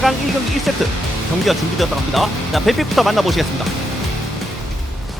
4강 1경기 1세트. 경기가 준비되었다고 합니다. 자, 뱀픽부터 만나보시겠습니다.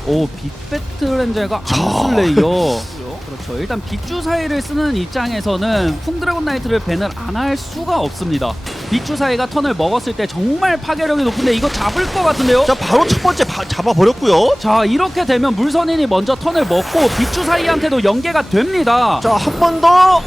오 빅배틀렌저가 암슬레이어. 그렇죠. 일단 빅주사위를 쓰는 입장에서는 풍드래곤 나이트를 밴을 안 할 수가 없습니다. 빅주사위가 턴을 먹었을 때 정말 파괴력이 높은데 이거 잡을 것 같은데요? 자, 바로 첫 번째 바- 잡아버렸고요. 자 이렇게 되면 물선인이 먼저 턴을 먹고 빅주사위한테도 연계가 됩니다. 자, 한 번 더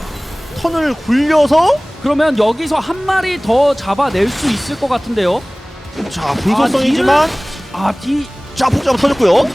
턴을 굴려서 그러면 여기서 한 마리 더 잡아낼 수 있을 것 같은데요 자, 불소성이지만 아 뒤 자, 폭잡아 터졌고요.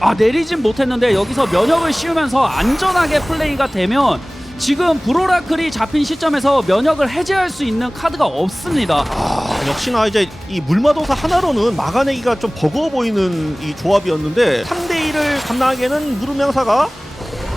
아 내리진 못했는데 여기서 면역을 씌우면서 안전하게 플레이가 되면 지금 브로라클이 잡힌 시점에서 면역을 해제할 수 있는 카드가 없습니다. 아, 역시나 이제 이 물마도사 하나로는 막아내기가 좀 버거워 보이는 이 조합이었는데 3대 1을 감당하기에는 무르명사가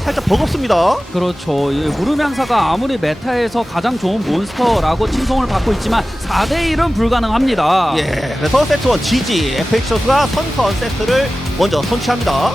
살짝 버겁습니다. 그렇죠. 이 무르명사가 아무리 메타에서 가장 좋은 몬스터라고 칭송을 받고 있지만 4대 1은 불가능합니다. 예, 그래서 세트 1 GG FX 선수가 선선 세트를 먼저 선취합니다.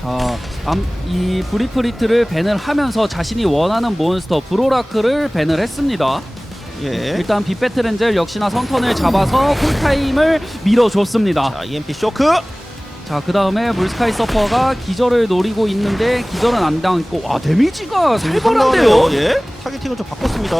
자, 암, 이 브리프리트를 밴을 하면서 자신이 원하는 몬스터 브로라클을 밴을 했습니다. 예. 일단 빅배트렌젤 역시나 성턴을 잡아서 쿨타임을 밀어줬습니다. 자, EMP 쇼크. 자, 그 다음에 물스카이 서퍼가 기절을 노리고 있는데 기절은 안 당했고 와 데미지가 살벌한데요. 예. 타겟팅을 좀 바꿨습니다.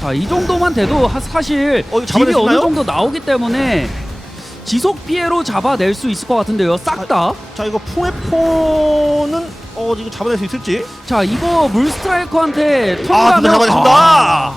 자, 이 정도만 돼도 하- 사실 어, 이거 딜이 어느 잡아냈나요? 정도 나오기 때문에 지속 피해로 잡아낼 수 있을 것 같은데요. 싹 다. 자, 이거 풍해포는 어, 지금 잡아낼 수 있을지? 자, 이거 물스트라이커한테 아, 근데 잡아냈습니다.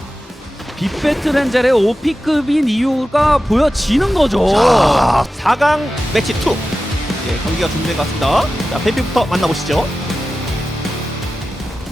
빅배트렌젤의 5피급인 이유가 보여지는 거죠. 자, 4강 매치 2. 예, 경기가 준비된 것 같습니다. 자, 뱀픽부터 만나보시죠.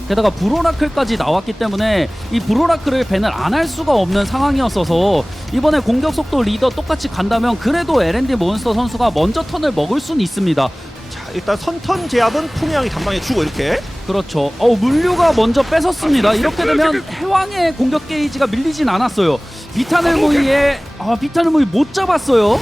게다가 브로라클까지 나왔기 때문에 이 브로라클을 밴을 안 할 수가 없는 상황이었어서 이번에 공격 속도 리더 똑같이 간다면 그래도 L&D 몬스터 선수가 먼저 턴을 먹을 수는 있습니다. 자, 일단 선턴 제압은 풍해양이 담당해 주고 이렇게. 그렇죠. 어 물류가 먼저 뺏었습니다. 이렇게 되면 해왕의 공격 게이지가 밀리진 않았어요. 비타늘 무이에 아 비타늘 무이 못 잡았어요.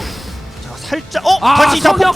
자, 살짝 어, 아 다시 자 폭주로.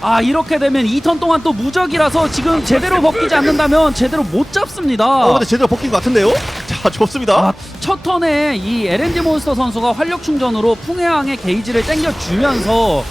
아 이렇게 되면 2턴 동안 또 무적이라서 지금 제대로 벗기지 않는다면 제대로 못 잡습니다. 어, 근데 제대로 벗긴 것 같은데요? 자, 좋습니다. 아, 첫 턴에 이 LNG 몬스터 선수가 활력 충전으로 풍해왕의 게이지를 땡겨주면서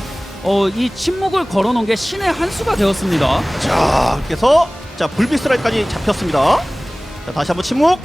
어, 이 침묵을 걸어놓은 게 신의 한 수가 되었습니다. 자, 해서 자, 불비스라이까지 잡혔습니다. 자, 다시 한번 침묵.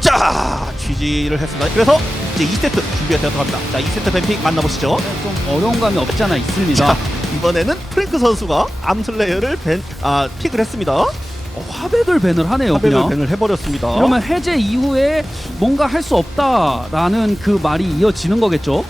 자, GG를 했습니다. 그래서 이제 2세트 준비가 되었다고 합니다. 자, 2세트 뱀픽 만나보시죠. 좀 어려운 감이 없지 않아 있습니다. 자, 이번에는 프랭크 선수가 암슬레이어를 벤, 아, 픽을 했습니다. 어, 화백을 밴을 하네요. 화백을 그냥. 벤을 해버렸습니다. 이러면 해제 이후에 뭔가 할 수 없다라는 그 말이 이어지는 거겠죠.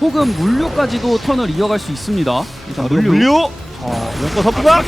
혹은 물류까지도 턴을 이어갈 수 있습니다. 자, 물류. 물류. 자, 연거 선수가.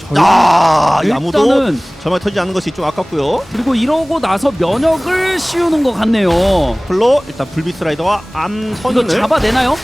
저희- 아, 일단은 정말 터지지 않는 것이 좀 아깝고요. 그리고 이러고 나서 면역을 씌우는 것 같네요. 플로 일단 불비스라이더와 이거 암선인을. 잡아내나요?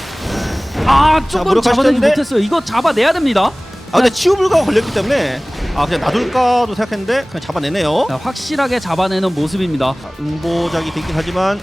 아 조금 무력화시켰는데? 잡아내지 못했어요. 이거 잡아내야 됩니다. 아 근데 치유 불가가 걸렸기 때문에 아 그냥 놔둘까도 생각했는데 그냥 잡아내네요. 자, 확실하게 잡아내는 모습입니다. 자, 응보작이 되긴 하지만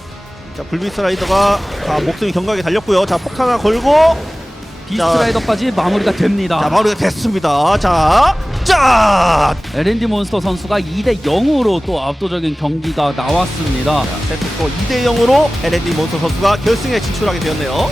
자 불비스라이더가 자, 목숨이 경각에 달렸고요. 자 폭탄 하나 걸고 비스트라이더까지 마무리가 됩니다. 자 마무리가 됐습니다. 자, 자, L&D 몬스터 선수가 2대 0으로 또 압도적인 경기가 나왔습니다. 자 세트 또 2대 0으로 LND 몬스터 선수가 결승에 진출하게 되었네요.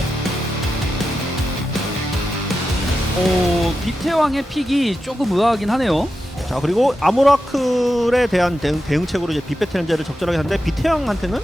오, 비태왕의 픽이 조금 의아하긴 하네요. 자 그리고 아모라클에 대한 대응, 대응책으로 이제 빅배트렌저를 적절하게 하는데 비태양한테는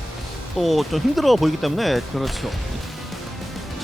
또 좀 힘들어 보이기 때문에 그렇죠.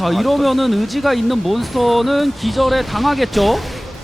자, 이러면은 의지가 있는 몬스터는 기절에 당하겠죠.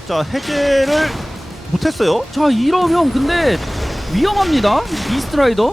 자 해제를 못했어요. 자, 이러면 근데 위험합니다. 비스트라이더.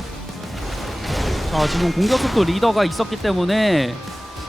자, 지금 공격 속도 리더가 있었기 때문에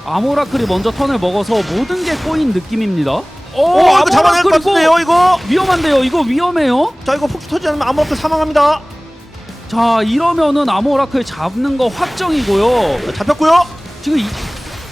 아모라클이 먼저 턴을 먹어서 모든 게 꼬인 느낌입니다. 오, 오 어, 이거 잡아낼 것 같은데요 이거. 위험한데요. 이거 위험해요. 자 이거 폭주 터지지 않으면 아모라클 사망합니다. 자, 이러면은 아모라클 잡는 거 확정이고요. 자, 잡혔고요. 지금 이,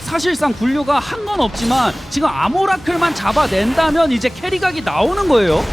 사실상 분류가 한 건 없지만 지금 아모라클만 잡아낸다면 이제 캐리각이 나오는 거예요.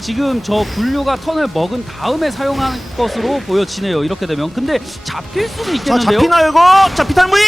지금 저 분류가 턴을 먹은 다음에 사용할 것으로 보여지네요. 이렇게 되면 근데 잡힐 수도 자 있겠는데요. 잡히나요 이거? 자 비탈무이.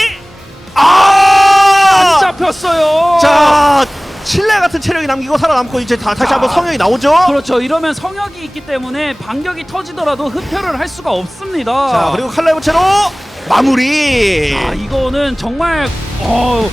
안 아! 잡혔어요. 자 칠레가 같은 체력이 남기고 살아남고 이제 다, 다시 자. 한번 성형이 나오죠. 그렇죠. 이러면 성역이 있기 때문에 반격이 터지더라도 흡혈을 할 수가 없습니다. 자 그리고 칼날부 채로 마무리. 아, 이거는 정말 어,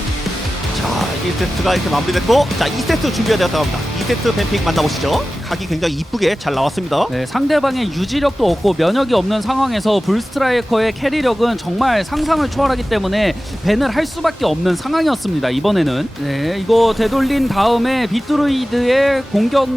자 1세트가 이렇게 마무리됐고 자 2세트 준비가 되었다고 합니다. 2세트 뱀픽 만나보시죠. 각이 굉장히 이쁘게 잘 나왔습니다. 네, 상대방의 유지력도 없고 면역이 없는 상황에서 불스트라이커의 캐리력은 정말 상상을 초월하기 때문에 밴을 할 수밖에 없는 상황이었습니다. 이번에는 네, 이거 되돌린 다음에 비트로이드의 공격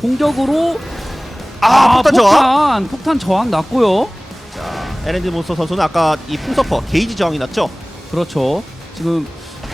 공격으로 아, 폭탄 저항. 폭탄, 폭탄 저항 났고요. 에렌드 몬스터 선수는 아까 이 풍서퍼 게이지 저항이 났죠. 그렇죠. 지금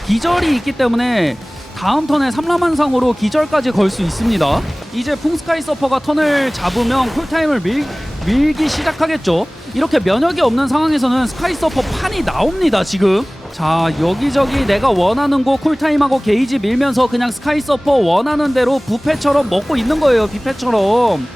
기절이 있기 때문에 다음 턴에 삼라만상으로 기절까지 걸 수 있습니다. 이제 풍스카이 서퍼가 턴을 잡으면 쿨타임을 밀, 밀기 시작하겠죠. 이렇게 면역이 없는 상황에서는 스카이 서퍼 판이 나옵니다, 지금. 자, 여기저기 내가 원하는 곳 쿨타임하고 게이지 밀면서 그냥 스카이 서퍼 원하는 대로 부패처럼 먹고 있는 거예요, 뷔페처럼.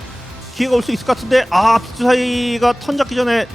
기회가 올 수 있을 것 같은데 아 빅주 사이가 턴 잡기 전에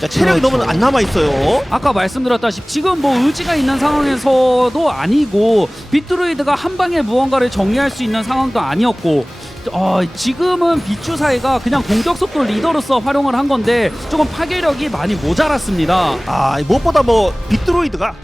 자, 체력이 그렇죠. 너무 안 남아 있어요. 아까 말씀드렸다시피 지금 뭐 의지가 있는 상황에서도 아니고 비트로이드가 한 방에 무언가를 정리할 수 있는 상황도 아니었고 어, 지금은 비추 사이가 그냥 공격 속도 리더로서 활용을 한 건데 조금 파괴력이 많이 모자랐습니다. 아 무엇보다 뭐 비트로이드가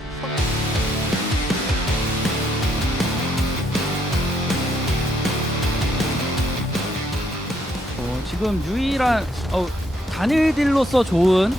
지금 유일한 어, 단일 딜로서 좋은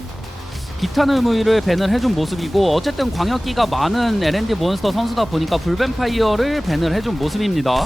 비탄을 무이를 밴을 해준 모습이고 어쨌든 광역기가 많은 L&D 몬스터 선수다 보니까 불뱀파이어를 밴을 해준 모습입니다.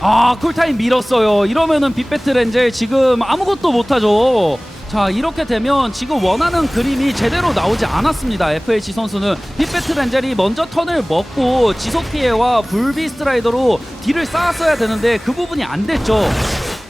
아 쿨타임 밀었어요. 이러면은 빅배틀 엔젤 지금 아무것도 못하죠. 자 이렇게 되면 지금 원하는 그림이 제대로 나오지 않았습니다. FH 선수는 빅배틀 엔젤이 먼저 턴을 먹고 지속 피해와 불비 스트 라이더로 딜을 쌓았어야 되는데 그 부분이 안 됐죠.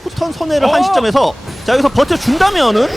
후턴 손해를 한 어! 시점에서 자 여기서 버텨준다면은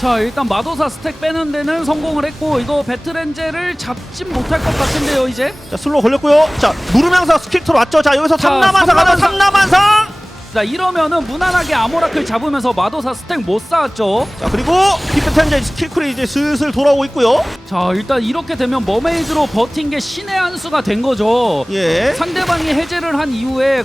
자 일단 마도사 스택 빼는 데는 성공을 했고 이거 배틀엔젤을 잡진 못할 것 같은데요 이제 자 슬로우 걸렸고요. 자 누르면서 스킬트로 왔죠. 자 여기서 자, 삼라만상 가면 삼라만상. 삼라만상. 자 이러면은 무난하게 아모라클 잡으면서 마도사 스택 못 쌓았죠 자 그리고 피프텐제 스킬쿨이 이제 슬슬 돌아오고 있고요. 자 일단 이렇게 되면 머메이드로 버틴 게 신의 한 수가 된 거죠 예. 상대방이 해제를 한 이후에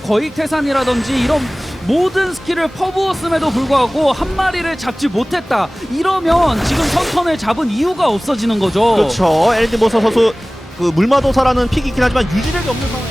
거익 태산이라든지 이런 모든 스킬을 퍼부었음에도 불구하고 한 마리를 잡지 못했다 이러면 지금 선턴을 잡은 이유가 없어지는 거죠 그렇죠. 엘디 모서 선수 그 물마도사라는 픽이 있긴 하지만 유지력이 없는 상황.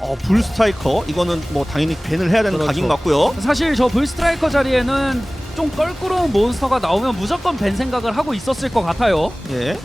어 불스트라이커 이거는 뭐 당연히 밴을 해야 되는 그렇죠. 각인 것 같고요. 사실 저 불스트라이커 자리에는 좀 껄끄러운 몬스터가 나오면 무조건 벤 생각을 하고 있었을 것 같아요. 예.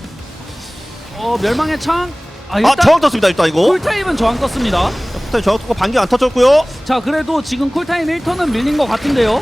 어 멸망의 창. 아아 일단 저항 떴습니다 일단 이거. 쿨타임은 저항 떴습니다. 일단 저항 떴고 반격 안 터졌고요. 자 그래도 지금 쿨타임 1턴은 밀린 것 같은데요.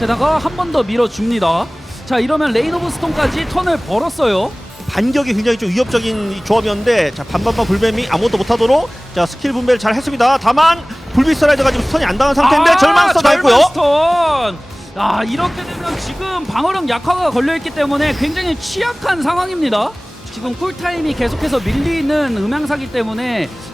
게다가 한 번 더 밀어줍니다. 자 이러면 레인 오브 스톤까지 턴을 벌었어요. 반격이 굉장히 좀 위협적인 이 조합이었는데 자 반반반 불뱀이 아무것도 못하도록 자 스킬 분배를 잘 했습니다. 다만 불비스라이드가 지금 스턴이 안 당한 상태인데 아, 절망스터 다 했고요. 절망스턴! 아 이렇게 되면 지금 방어력 약화가 걸려있기 때문에 굉장히 취약한 상황입니다 지금 쿨타임이 계속해서 밀리는 음향사기 때문에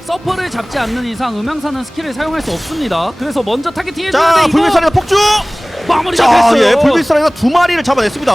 서퍼를 잡지 않는 이상 음향사는 스킬을 사용할 수 없습니다 그래서 먼저 타겟팅 해줘야 자돼 이거 불비스라이드 폭주. 마무리가 자 됐어요 예, 불비스라이드 두 마리를 잡아냈습니다.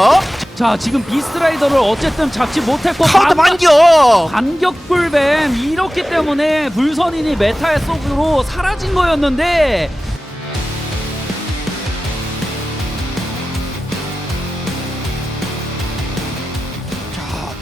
자 지금 비스트라이더를 어쨌든 잡지 못했고 카운터 반- 반격. 반격 불뱀 이렇기 때문에 불선인이 메타의 속으로 사라진 거였는데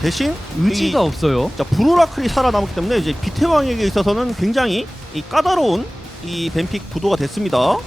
대신 의지가 이- 없어요 자 브로라클이 살아남았기 때문에 이제 비태왕에게 있어서는 굉장히 이 까다로운 이 뱀픽 구도가 됐습니다.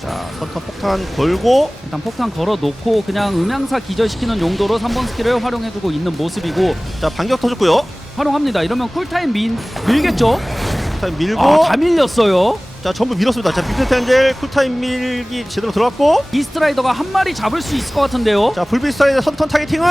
자 선턴 폭탄 걸고 일단 폭탄 걸어놓고 그냥 음향사 기절시키는 용도로 3번 스킬을 활용해두고 있는 모습이고 자 반격 터졌고요. 활용합니다. 이러면 쿨타임 밀, 밀겠죠? 쿨타임 밀고 아, 다 밀렸어요. 자 전부 밀었습니다. 자 빅텐젤 쿨타임 밀기 제대로 들어갔고 이스트라이더가 한 마리 잡을 수 있을 것 같은데요. 자 불비스타일의 선턴 타겟팅은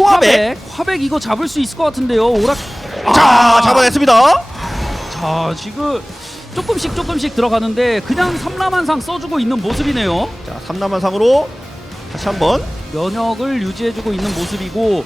포함에 화백, 화백 이거 잡을 수 있을 것 같은데요. 오락. 자 아! 잡아냈습니다. 자 지금 조금씩 조금씩 들어가는데 그냥 삼라만상 써주고 있는 모습이네요. 자 삼남한상으로 다시 한번 면역을 유지해주고 있는 모습이고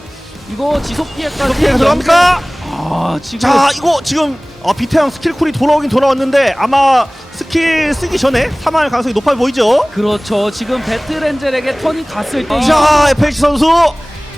이거 지속 피해까지 피해가 들어갑니까? 아 지금 자 이거 지금 어, 비태형 스킬 쿨이 돌아오긴 돌아왔는데 아마 스킬 쓰기 전에 사망할 가능성이 높아 보이죠. 그렇죠. 지금 배틀엔젤에게 턴이 갔을 때 자 FH 선수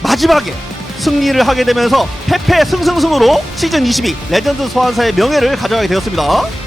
마지막에 승리를 하게 되면서 패패 승승승으로 시즌 22 레전드 소환사의 명예를 가져가게 되었습니다.